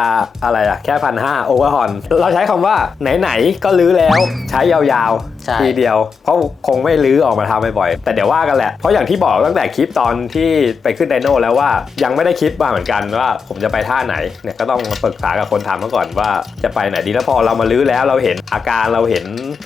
อะไรอะแค่พันห้าโอเวอร์ฮอนเราใช้คำว่าไหนๆก็ลื้อแล้วใช้ยาวใช่ๆทีเดียว เพราะคงไม่ลื้อออกมาทำบ่อยๆแต่เดี๋ยวว่ากันแหละ เพราะอย่างที่บอกตั้งแต่คลิปตอนที่ไปขึ้นไดโน่แล้วว่ายังไม่ได้คิดมาเหมือนกันว่า ผมจะไปท่าไหนเนี่ยก็ต้องมาปรึกษากับคนทำมาก่อนว่าจะไปไหนดีแล้วพอเรามาลื้อแล้วเราเห็นอาการเราเห็น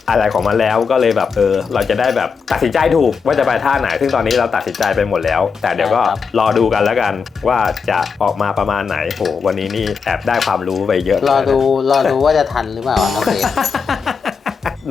อะไรของมันแล้วก็เลยแบบเออ เราจะได้แบบตัดสินใจถูกว่าจะไปท่าไหน ซึ่งตอนนี้เราตัดสินใจไปหมดแล้ว แต่เดี๋ยวก็ใช่ครับรอดูกันแล้วกันว่าจะออกมาประมาณไหนโหวันนี้นี่แอบได้ความรู้ไปเยอะรอดูรอดูว่าจะทันหรือเปล่าน้องเฟ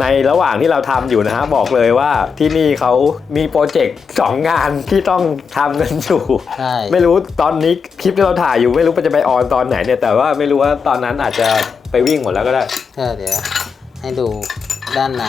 ในระหว่างที่เราทำอยู่นะฮะบอกเลยว่าที่นี่เขามีโปรเจกต์สองงานที่ต้องทำกันอยู่ใช่ไม่รู้ตอนนี้คลิปที่เราถ่ายอยู่ไม่รู้ว่าจะไปออนตอนไหนเนี่ยแต่ว่าไม่รู้ว่าตอนนั้นอาจจะไปวิ่งหมดแล้วก็ได้เออเดี๋ยวให้ดูด้านใน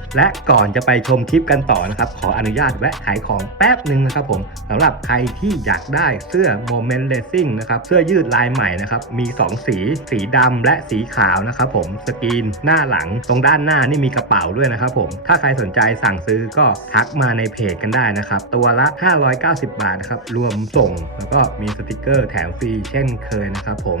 และก่อนจะไปชมคลิปกันต่อนะครับ ขออนุญาตแวะขายของแป๊บหนึ่งนะครับผมสำหรับใครที่อยากได้เสื้อ Moment Racing นะครับเสื้อยืดลายใหม่นะครับมี 2 สี สีดำและสีขาวนะครับผมสกรีนหน้าหลัง ตรงด้านหน้านี่มีกระเป๋าด้วยนะครับผมถ้าใครสนใจสั่งซื้อก็ทักมาในเพจกันได้นะครับตัวละ 590 บาทนะครับรวมส่งแล้วก็มีสติกเกอร์แถมฟรีเช่นเคยนะครับผม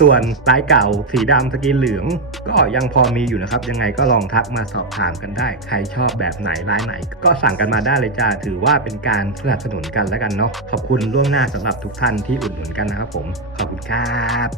ส่วนลายเก่าสีดำสกรีนเหลือง ก็ยังพอมีอยู่นะครับยังไงก็ลองทักมาสอบถามกันได้ใครชอบแบบไหนลายไหน ก็สั่งกันมาได้เลยจ้าถือว่าเป็นการสนับสนุนกันแล้วกันเนาะขอบคุณล่วงหน้าสำหรับทุกท่านที่อุดหนุนกันนะครับผมขอบคุณครับ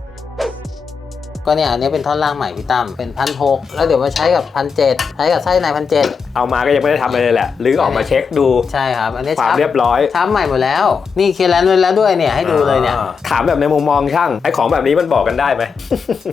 ก็เนี่ยอันนี้เป็นท่อนล่างใหม่พี่ตั้มเป็นพันหกแล้วเดี๋ยวมาใช้กับพันเจ็ดใช้กับไส้ในพันเจ็ดเอามาก็ยังไม่ได้ทำอะไรเลยแหละหรือออกมาเช็คดูใช่ครับ อันนี้ความช้ำเรียบร้อยช้ำใหม่หมดแล้ว นี่เคลียร์แลนด์ไว้แล้วด้วยเนี่ยให้ดูเลยเนี่ยอ่าถามแบบในมุมมองช่างไอ้ของแบบนี้มันบอกกันได้ไหม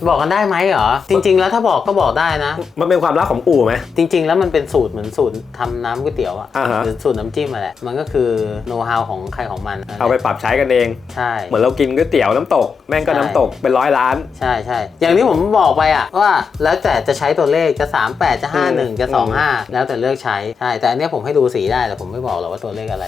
บอกกันได้ไหมเหรอจริง ๆ แล้วถ้าบอกก็บอกได้นะ มันเป็นความลับของอู่ไหมจริง ๆ แล้วมันเป็นสูตรเหมือนสูตรทำน้ำก๋วยเตี๋ยวอะอ่าฮะหรือสูตรน้ำจิ้มมาแหละมันก็คือโน้ตฮาวของใครของมันนั่นแหละเอาไปปรับใช้กันเองใช่เหมือนเรากินก๋วยเตี๋ยวน้ำตกแม่งก็ใช่น้ำตกเป็นร้อยล้านใช่ใช่อย่างที่ผมบอกไปอะว่าแล้วแต่จะใช้ตัวเลขจะ 38 จะ 51 จะอืม25 แล้วแต่เลือกใช้ใช่แต่อันเนี้ยผมให้ดูสีได้แต่ผมไม่บอกหรอกว่าตัวเลขอะไร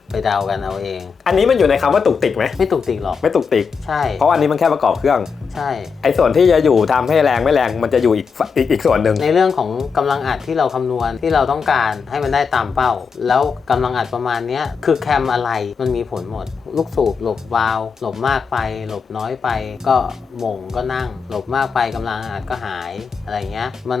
ไปเดากันเอาเอง อันนี้มันอยู่ในคำว่าตุกติกไหมไม่ตุกติกหรอก ไม่ตุกติก ใช่เพราะอันนี้มันแค่ประกอบเครื่อง ใช่ ไอ้ส่วนที่จะอยู่ทำให้แรงไม่แรงมันจะอยู่อีกฝอีกอีกส่วนหนึ่งในเรื่องของกำลังอัดที่เราคำนวณที่เราต้องการให้มันได้ตามเป้า แล้วกำลังอัดประมาณเนี้ยคือแคมอะไรมันมีผลหมด ลูกสูบหลบวาล์วหลบมากไป หลบน้อยไป ก็หม่งก็นั่ง หลบมากไปกำลังอัดก็หายอะไรเงี้ย มัน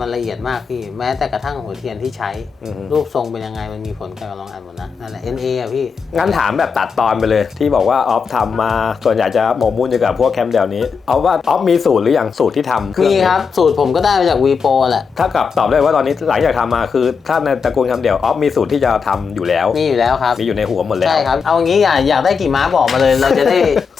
มันละเอียดมากพี่ แม้แต่กระทั่งหัวเทียนที่ใช้อือฮึรูปทรงเป็นยังไงมันมีผลกับกำลังอัดหมดนะนั่นแหละ NA อะพี่ งั้นถามแบบตัดตอนไปเลย ที่บอกว่าออฟทำมาส่วนใหญ่จะหมกมุ่นอยู่กับพวกแคมป์เดี๋ยวนี้เอาว่าออฟมีสูตรหรือยังสูตรที่ทำเครื่องมีนี้ครับสูตรผมก็ได้มาจาก V Pro แหละถ้ากับตอบได้ว่าตอนนี้หลังจากทำมาคือถ้าในตระกูลแคมป์เดี่ยวออฟมีสูตรที่จะทำอยู่แล้วมีอยู่แล้วครับมีอยู่ในหัวหมดแล้วใช่ครับเอางี้อยากอยากได้กี่ม้าบอกมาเลย เราจะได้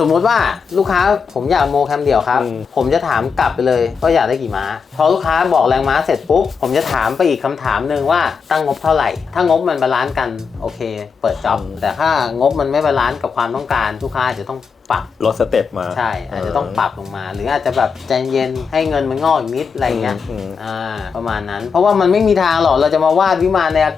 สมมุติว่าลูกค้าผมอยากโมแคมเดี่ยวครับอืม ผมจะถามกลับไปเลยว่าอยากได้กี่ม้า พอลูกค้าบอกแรงม้าเสร็จปุ๊บ ผมจะถามไปอีกคำถามหนึ่งว่าตั้งงบเท่าไหร่ ถ้างบมันบาลานซ์กันโอเค เปิดจ็อบ แต่ถ้างบมันไม่บาลานซ์กับความต้องการลูกค้าอาจจะต้องปรับลดสเต็ปมาใช่ อาจจะต้องปรับลงมา หรืออาจจะแบบใจเย็นให้เงินมันงอกอีกนิดอะไรเงี้ยอืม อ่าประมาณนั้น เพราะว่ามันไม่มีทางหรอกเราจะมาวาดวิมานในอา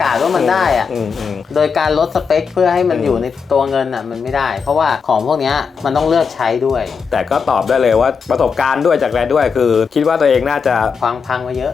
กาศว่ามันได้อะ อืมอืม โดยการลดสเปคเพื่อให้มันอืม อยู่ในตัวเงินอะมันไม่ได้ เพราะว่าของพวกเนี้ยมันต้องเลือกใช้ด้วยแต่ก็ตอบได้เลยว่าประสบการณ์ด้วยจากอะไรด้วยคือ คิดว่าตัวเองน่าจะ ฟังพังมาเยอะ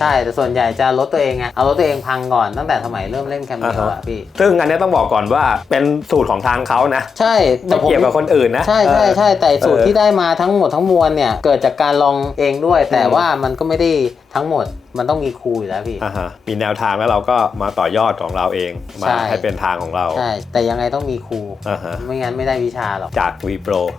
ใช่แต่ส่วนใหญ่จะลดตัวเองไงเอาลดตัวเองพังก่อนตั้งแต่สมัยเริ่มเล่นแคมเปญอ่าอะฮะพี่ ซึ่งอันนี้ต้องบอกก่อนว่าเป็นสูตรของทางเขานะ ใช่แต่ไม่ผมเกี่ยวกับคนอื่นนะ ใช่ใช่เออใช่แต่สูตรเออที่ได้มาทั้งหมดทั้งมวลเนี่ย เกิดจากการลองเองด้วย แต่อืมว่ามันก็ไม่ได้ทั้งหมดมันต้องมีครูอยู่แล้วพี่ อ่าฮะมีแนวทางแล้วเราก็มาต่อยอดของเราเอง มาใช่ ให้เป็นทางของเราใช่ แต่ยังไงต้องมีครู อ่าฮะไม่งั้นไม่ได้วิชาหรอก จาก V Pro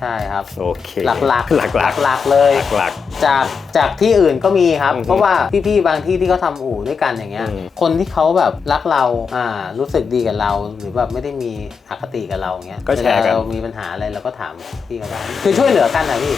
ใช่ครับ โอเคหลักๆหลักหลักหลักๆเลยหลัก จากจากที่อื่นก็มีครับ อือฮึเพราะว่าพี่ๆบางที่ที่เขาทำอู่ด้วยกันอย่างเงี้ย อืม คนที่เขาแบบรักเราอ่ารู้สึกดีกับเรา หรือแบบไม่ได้มีอคติกับเราอย่างเงี้ยก็แชร์กัน เวลาเรามีปัญหาอะไรเราก็ถามพี่เขาได้คือช่วยเหลือกันนะพี่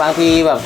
บางทีแบบ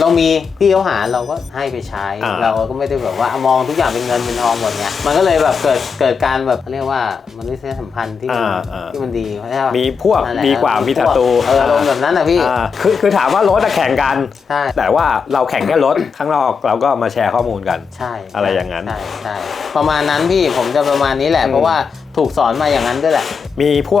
เรามีพี่เขาหาเราก็ให้ไปใช้ อ่า เราก็ไม่ได้แบบว่ามองทุกอย่างเป็นเงินเป็นทองหมดเงี้ยมันก็เลยแบบเกิดเกิดการแบบเขาเรียกว่ามันไม่ใช่สัมพันธ์ที่มันอ่าอ่า ที่มันดีใช่ปะๆมีพวกนั่นแหละดีกว่ามีศัตรูเอออารมณ์แบบนั้นนะพี่อ่าคือคือถามว่ารถอะแข่งกัน ใช่แต่ว่าเราแข่งแค่รถข้างนอกเราก็มาแชร์ข้อมูลกัน ใช่อะไรอย่างนั้นใช่ใช่ประมาณนั้นพี่ผมจะประมาณนี้แหละ อืมเพราะว่าถูกสอนมาอย่างนั้นด้วยแหละ มีพว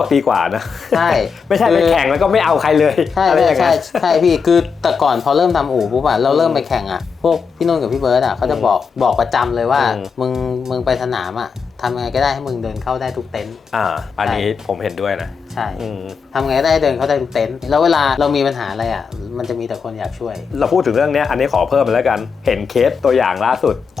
กดีกว่านะ ใช่ ไม่ใช่ไปคือแข่งแล้วก็ไม่เอาใครเลยใช่อะไรใช่อย่างใช่นั้นใช่พี่คือแต่ก่อนพอเริ่มทำอู่ปุ๊บอะเราเริ่มไปแข่งอะพวกพี่นุ่นกับพี่เบิร์ดอะเขาจะบอกบอกประจำเลยว่าอืมมึงมึงไปสนามอะ ทำยังไงก็ได้ให้มึงเดินเข้าได้ทุกเต็นท์อ่า อันนี้ผมเห็นด้วยนะ ใช่อืมทำไงก็ได้ให้เดินเข้าได้ทุกเต็นท์แล้วเวลาเรามีปัญหาอะไรอะมันจะมีแต่คนอยากช่วย เราพูดถึงเรื่องเนี้ยอันนี้ขอเพิ่มไปแล้วกัน เห็นเคสตัวอย่างล่าสุด ค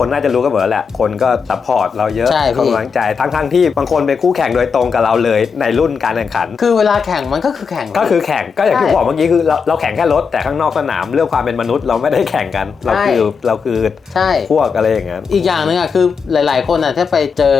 นน่าจะรู้กันหมดแล้วแหละ คนก็ซัพพอร์ตเราเยอะใช่พี่ ให้กำลังใจทั้งทั้งๆที่บางคนเป็นคู่แข่งโดยตรงกับเราเลยในรุ่นการแข่งขัน คือเวลาแข่งมันก็คือแข่ง ก็คือแข่งก็อย่างที่ใช่บอกเมื่อกี้คือเราเราแข่งแค่รถแต่ข้างนอกสนามเรื่องความเป็นมนุษย์เราไม่ได้แข่งกัน เราใช่ คือเราคือใช่ พวกอะไรอย่างนั้น อีกอย่างหนึ่งอะคือหลาย ๆ คนอะถ้าไปเจอ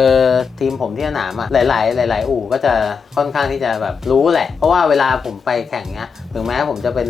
ทีมผมที่สนามอะหลาย ๆ หลาย ๆ อู่ก็จะค่อนข้างที่จะแบบรู้แหละ เพราะว่าเวลาผมไปแข่งเนี้ยถึงแม้ผมจะเป็น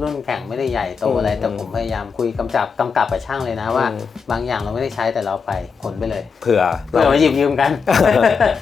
รุ่นแข่งไม่ได้ใหญ่โตอะไรอืมแต่ผมพยายามคุยกำกับกำกับกับช่างเลยนะว่าอืมบางอย่างเราไม่ได้ใช้แต่เราไปขนไปเลยเผื่อเพื่อมาหยิบยืมกัน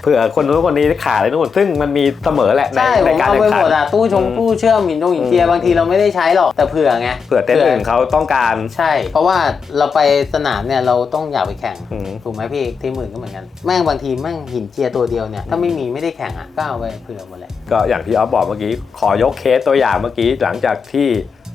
เผื่อคนนู้นคนนี้ขาดอะไรนู่นซึ่งมันมีเสมอแหละในใช่ผในมการเอาแข่ไปงขัหนมดอะตู้ชงอืมตู้เชื่อมหินตรงหินเจียอืมบางทีเราไม่ได้ใช้หรอกแต่เผื่อไง เผื่อเต้นอื่นเขาต้องการ ใช่ เพราะว่าเราไปสนามเนี่ยเราต้องอยากไปแข่ง อืม ถูกไหมพี่ทีมอื่นก็เหมือนกัน แม่งบางทีแม่งหินเจียตัวเดียวเนี่ยถ้าไม่มีไม่ได้แข่งอะก็เอาไปเผื่อหมดแหละก็อย่างที่ออฟบอกเมื่อกี้ ขอยกเคสตัวอย่างเมื่อกี้หลังจากที่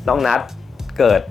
น้องนัดเกิด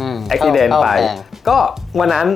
อืมอุบิเหตุข้าไปแข่ง ก็วันนั้น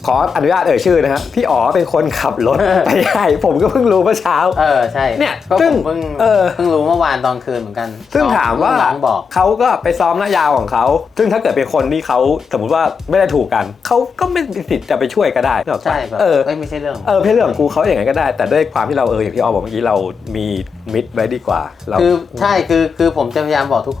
ขออนุญาตเอ่ยชื่อนะฮะพี่อ๋อเป็นคนขับรถไปให้ผมก็เพิ่งรู้เมื่อเช้า เออใช่เนี่ยก็ซึ่ผงมเพิ่งเออ เพิ่งรู้เมื่อวานตอนคืนเหมือนกันซึ่งถามว่าน้องบอก เขาก็ไปซ้อมหน้ายาวของเขา ซึ่งถ้าเกิดเป็นคนที่เขาสมมติว่าไม่ได้ถูกกัน เขาก็ไม่มีสิทธิ์จะไปช่วยก็ได้นึกออกปะใช่แบบเออเอ้ยไม่ใช่เรื่องเออเพื่อเรื่องของกูเขาอย่างนั้นก็ได้ แต่ด้วยความที่เราเอออย่างที่ออบอกเมื่อกี้เรามีมิตรไว้ดีกว่าเราคือใช่คือคือผมจะพยายามบอกทุกค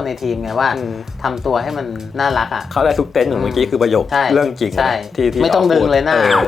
นในทีมไงว่าอืมทำตัวให้มันน่ารักอะเขาได้ทุกเต็นท์อย่างเมื่อกี้คือประโยคใช่เรื่องจริงใช่ที่ที่ไม่ต้องราดึงพูเลยหน้าออ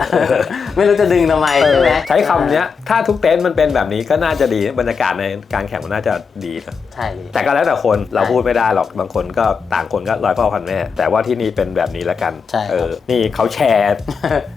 ไม่รู้จะดึงทำไมเอใช่อไหมใช้คำเนี้ยถ้าทุกเต็นท์มันเป็นแบบนี้ก็น่าจะดีบรรยากาศในการแข่งมันน่าจะดีนะใช่พี่แต่ก็แล้วแต่คนเราใช่พูดไม่ได้หรอกบางคนก็ต่างคนก็ร้อยพ่อพันแม่ แต่ว่าที่นี่เป็นแบบนี้ละกันใช่ครับเออนี่เขาแชร์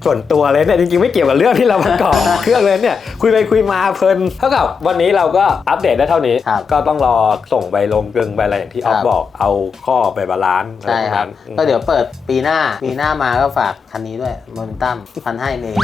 ส่วนตัวเลยเนี่ยจริงๆไม่เกี่ยวกับเรื่องที่เราประกอบเครื่องเลยเนี่ยคุยไปคุยมาเพลินเท่ากับวันนี้เราก็อัปเดตได้เท่านี้ครับก็ต้องรอส่งไปลงกลึงไปอะไรอย่างที่ออฟครับบอกเอาข้อไปบาลานซ์ใช่ครับอะไพวกนั้นอืมก็เดี๋ยวเปิดปีหน้าปีหน้ามาก็ฝากคันนี้ด้วยโมเมนตัมพันให้เอง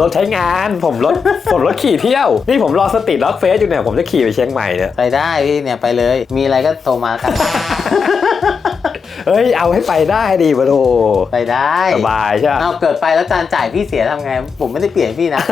รถใช้งานผมรถผมรถขี่เที่ยว นี่ผมรอสตรีทล็อกเฟสอยู่เนี่ยผมจะขี่ไปเชียงใหม่เนี่ยไปได้พี่เนี่ยไปเลย มีอะไรก็โทรมากันเฮ้ยเอาให้ไปได้ดิมาโถไปได้สบายใช่ปะเอาเกิดไปแล้วการจ่ายพี่เสียทำไง ผมไม่ได้เปลี่ยนพี่นะ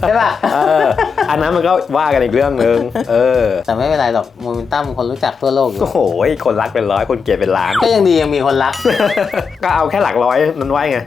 ใช่ป่ะ เอออันนั้นมันก็ว่ากันอีกเรื่องหนึ่งเออแต่ไม่เป็นไรหรอกโมเมนตัมคนรู้จักทั่วโลกอยู่ โอ้โหคนรักเป็นร้อยคนเกลียดเป็นล้าน ก็ยังดียังมีคนรัก ก็เอาแค่หลักร้อยนั้นไว้ไง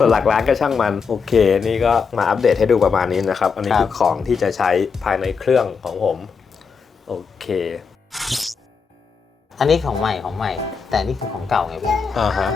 ส่วนหลักล้านก็ช่างมัน โอเค นี่ก็มาอัปเดตให้ดูประมาณนี้นะครับ อันนี้ครับคือของที่จะใช้ภายในเครื่องของผม โอเค อันนี้ของใหม่ของใหม่ แต่นี่คือของเก่าไงพี่อ่าฮะ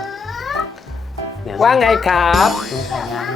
เดี๋ยวว่าไงครับไม่ใช่งาน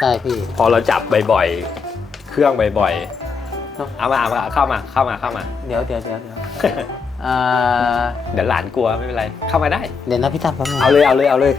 ใช่พี่ พอเราจับบ่อยๆ เครื่องบ่อยๆ เอามาเอามาเข้ามาเข้ามาเข้ามา เดี๋ยวเดี๋ยวเดี๋ยวเดี๋ยวเอ่อเดี๋ยวหลานกลัวไม่เป็นไร เข้ามาได้ เดี๋ยวนะพี่ตั้มแป๊บนึงเอาเลยเอาเลยเอาเลย